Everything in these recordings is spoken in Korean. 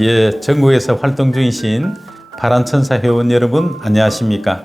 예, 전국에서 활동 중이신 파란천사 회원 여러분 안녕하십니까?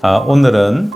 아, 오늘은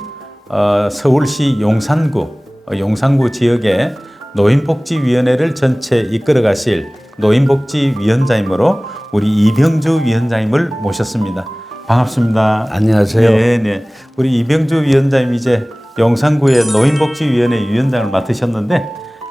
어, 서울시 용산구 어, 용산구 지역의 노인복지위원회를 전체 이끌어 가실 노인복지위원장님으로 우리 이병주 위원장님을 모셨습니다. 반갑습니다. 안녕하세요. 네, 네. 우리 이병주 위원장님 이제 용산구의 노인복지위원회 위원장을 맡으셨는데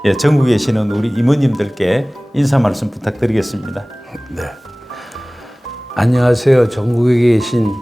예, 전국에 계시는 우리 이모님들께 인사 말씀 부탁드리겠습니다. 네. 안녕하세요. 전국에 계신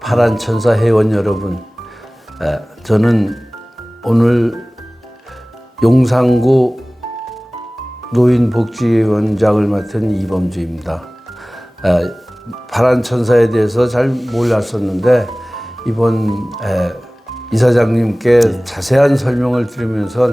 파란 천사 회원 여러분. 에, 저는 오늘 용산구 노인복지원장을 맡은 이범주입니다. 에, 파란 천사에 대해서 잘 몰랐었는데 이번 에, 이사장님께 자세한 설명을 들으면서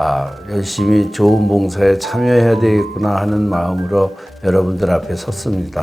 아, 열심히 좋은 봉사에 참여해야 되겠구나 하는 마음으로 여러분들 앞에 섰습니다.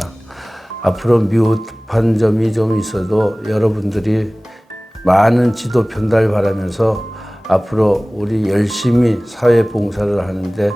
앞으로 미흡한 점이 좀 있어도 여러분들이 많은 지도 편달 바라면서 앞으로 우리 열심히 사회 봉사를 하는데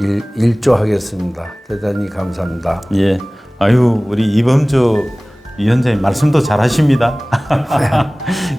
일, 일조하겠습니다. 대단히 감사합니다. 예. 아유, 우리 이범주 위원장님 말씀도 잘하십니다.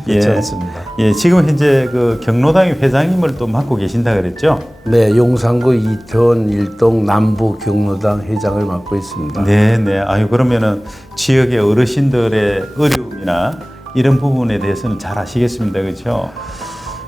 괜찮습니다. 예, 지금 현재 그 경로당의 회장님을 또 맡고 계신다 그랬죠? 네, 용산구 이태원 일동 남부 경로당 회장을 맡고 있습니다. 네, 네. 아유, 그러면은 지역의 어르신들의 어려움이나 이런 부분에 대해서는 잘 아시겠습니다. 그렇죠?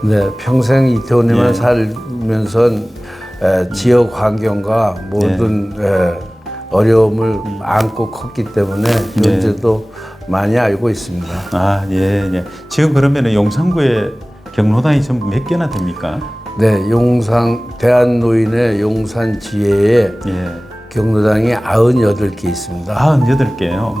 네, 평생 이태원에만 예. 살면서 에, 지역 환경과 모든 에, 어려움을 안고 컸기 때문에 현재도 많이 알고 있습니다. 아, 예, 예. 지금 그러면은 용산구에 경로당이 전부 몇 개나 됩니까? 네, 용산 대한노인의 용산 지혜에 예. 경로당이 98개 있습니다. 98개요.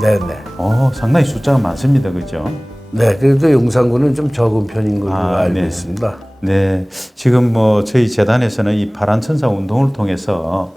네, 네. 어, 상당히 숫자가 많습니다. 그죠? 네, 그래도 용산구는 좀 적은 편인 걸로 아, 알고 네. 있습니다. 네, 지금 뭐 저희 재단에서는 이 파란천사 운동을 통해서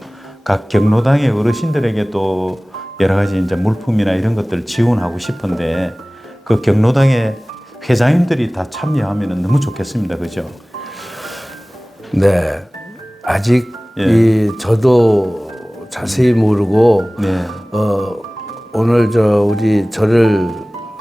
각 경로당의 어르신들에게 또 여러 가지 이제 물품이나 이런 것들을 지원하고 싶은데 그 경로당의 회장님들이 다 참여하면 너무 좋겠습니다. 그죠? 네, 아직 예. 이 저도 자세히 모르고 네. 어, 오늘 저 우리 저를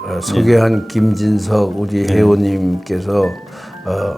어, 소개한 김진석 우리 회원님께서 어,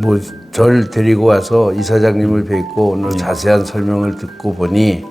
뭐 저를 데리고 와서 이사장님을 뵙고 오늘 자세한 설명을 듣고 보니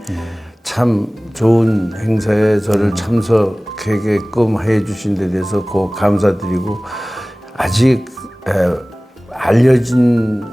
참 좋은 행사에 저를 참석하게끔 해 주신 데 대해서 고 감사드리고 아직 에, 알려진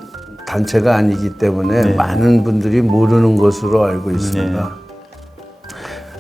단체가 아니기 때문에 많은 분들이 모르는 것으로 알고 있습니다.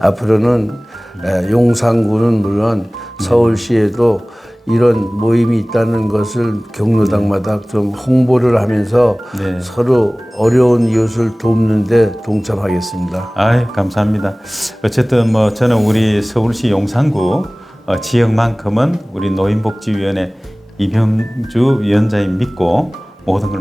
앞으로는 에, 용산구는 물론 서울시에도 이런 모임이 있다는 것을 경로당마다 좀 홍보를 하면서 네. 서로 어려운 이웃을 돕는데 동참하겠습니다. 아이, 감사합니다. 어쨌든 뭐 저는 우리 서울시 용산구 어, 지역만큼은 우리 노인복지위원회 이병주 위원장님 믿고 모든 걸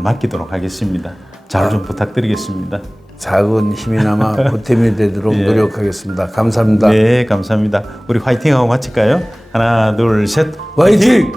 맡기도록 하겠습니다. 잘 좀 부탁드리겠습니다. 작은 힘이나마 보탬이 되도록 예. 노력하겠습니다. 감사합니다. 네, 감사합니다. 우리 화이팅하고 마칠까요? 하나, 둘, 셋. 화이팅!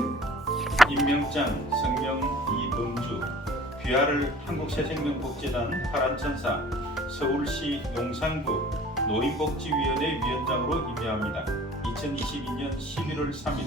임명장, 성명 이범주, 귀하를 한국새생명복지단 파란천사, 서울시 용산구 노인복지위원회 위원장으로 임명합니다. 2022년 11월 3일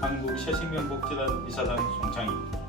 한국새생명복지단 이사장 송창입니다.